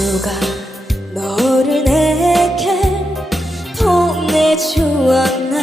누가 너를 내게 보내주었나?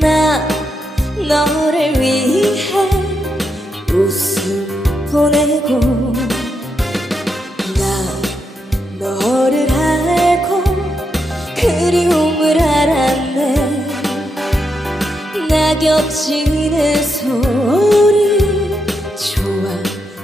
나 너를 위해 웃음 보내고 나 너를 알고 그리움을 알았네. 낙엽지는 소리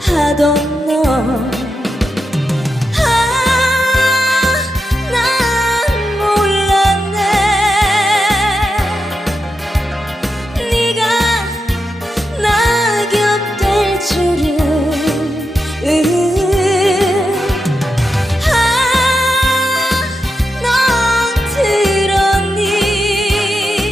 좋아하던 너.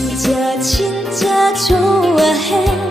진짜 진짜 좋아해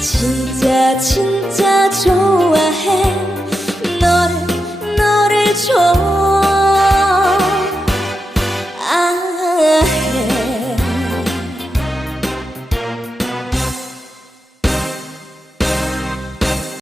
진짜 진짜 좋